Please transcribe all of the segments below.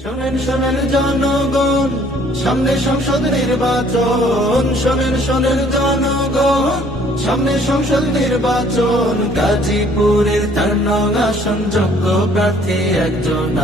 শোনেন শোনেন জনগণ, সামনে সংসদ নির্বাচন। শোনেন শোনেন জনগণ, সামনে সংসদ নির্বাচন। গাজীপুরের চার নং আসন, যোগ্য প্রার্থী একজন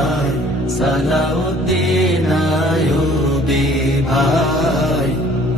সালাউদ্দিন আয়ুবী ভাই।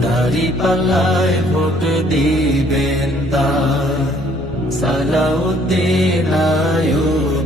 দাড়ি পাল্লায় ভোট দিবেন তার, সালাউদ্দিন আয়ুবী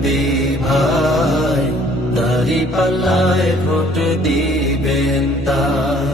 পাল্লায় ভোট দিবেন তার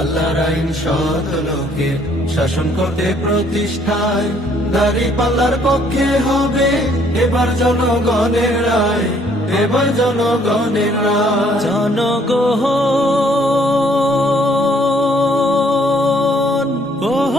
আল্লাহর আইন সৎ লোকের শাসন করতে প্রতিষ্ঠায়। দাড়ি পাল্লার পক্ষে হবে এবার জনগণের রায় এবার জনগণের রায়। জনগণ ওহ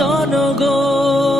জনগণ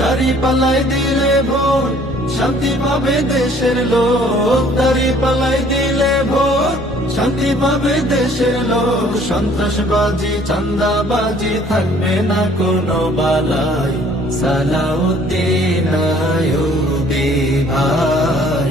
দাড়ি পাল্লাই দিলে ভোট শান্তি পাবে দেশের লোক, দাড়ি পাল্লাই দিলে ভোট। শান্তি পাবে দেশের লোক, সন্ত্রাসবাজি চান্দাবাজি থাকবে না কোনো বালাই। সালাউদ্দিন আয়ুবী ভাই,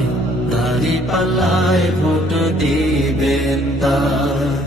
দাড়ি পাল্লায় ভোট দিবেন তার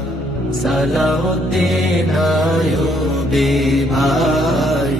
সালাউদ্দিন আয়ুবী ভাই,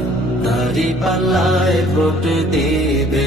দাড়ি পাল্লায় ভোট দিবেন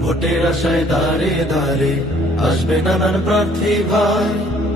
ভোটের আশায় দাঁড়ে দাঁড়ে আসবে নানান প্রার্থী ভাই।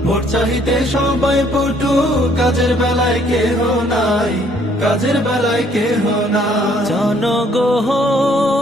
ভোট চাহিতে সবাই পটু কাজের বেলায় কেহ নাই, কাজের বেলায় কেহ নাই। জনগণ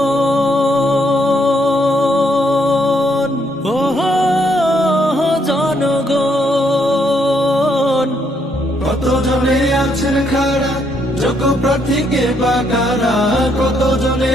যোগ্য প্রার্থীকে বাকারা। কত জনে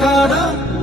খাড়া?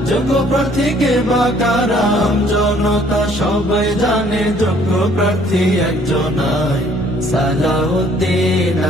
যোগ্য প্রার্থীকে বাকারাম জনতা সবাই জানে যোগ্য প্রার্থী একজনাই সালাউদ্দিন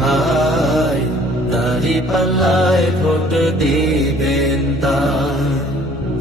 ভাই দাড়ি পাল্লায় ভোট দিবেন তার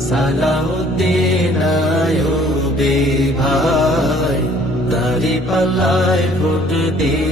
সালাউদ্দিন ভাই দাড়ি পাল্লায় ভোট দিবেন তার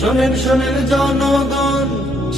শোনেন শোনেন জনগণ,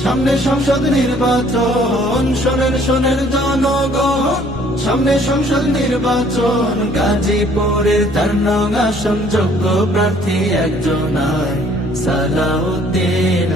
সামনে সংসদ নির্বাচন। শোনেন শোনেন জনগণ, সামনে সংসদ নির্বাচন। গাজীপুরের তার নং আসন যোগ্য প্রার্থী একজন সালাউদ্দিন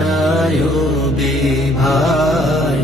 ভাই।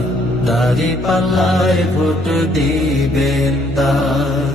দাড়ি পাল্লায় ভোট দিবেন তার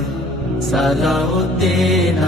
সালাউদ্দিন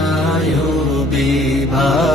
ভাই।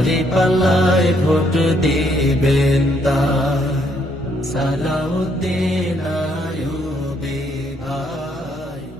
দাড়ি পাল্লায় ভোট দিবেন তার সালাউদ্দিন